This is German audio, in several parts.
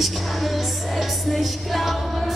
Ich kann es selbst nicht glauben,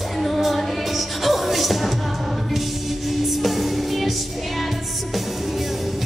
denn nur ich hol mich darauf. Es fällt mir schwer, das zu kapieren,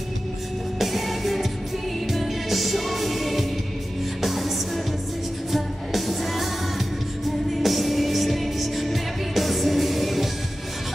doch irgendwie bin ich schon hier. Alles würde sich verändern, wenn ich dich nicht mehr wiedersehe.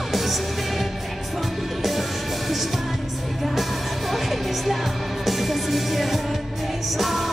Und ich will weg von dir, doch ich weiß, egal wohin ich laufe, das mit dir hört nicht auf.